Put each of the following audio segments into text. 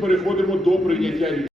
Переходимо до прийняття рішення.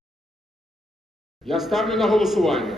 Я ставлю на голосування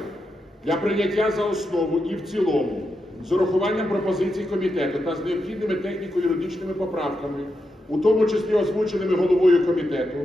для прийняття за основу і в цілому з урахуванням пропозицій комітету та з необхідними техніко-юридичними поправками, у тому числі озвученими головою комітету,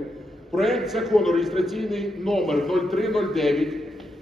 проект закону реєстраційний номер 0309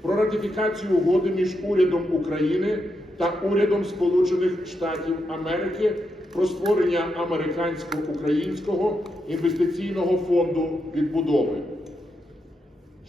про ратифікацію угоди між урядом України та урядом Сполучених Штатів Америки про створення американсько-українського інвестиційного фонду відбудови.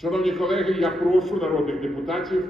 Шановні колеги, я прошу народних депутатів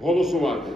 голосувати.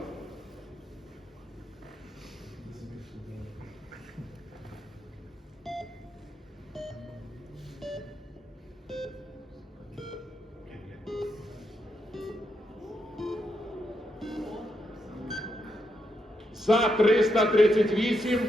За 338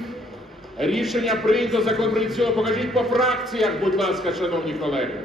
рішення прийнято закон прийнято. Покажіть по фракціях, будь ласка, шановні колеги.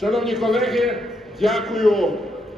Шановні колеги, дякую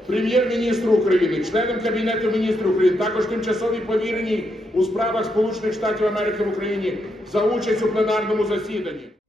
прем'єр-міністру України, членам Кабінету міністрів України, також тимчасовій повіреній у справах Сполучених Штатів Америки в Україні за участь у пленарному засіданні.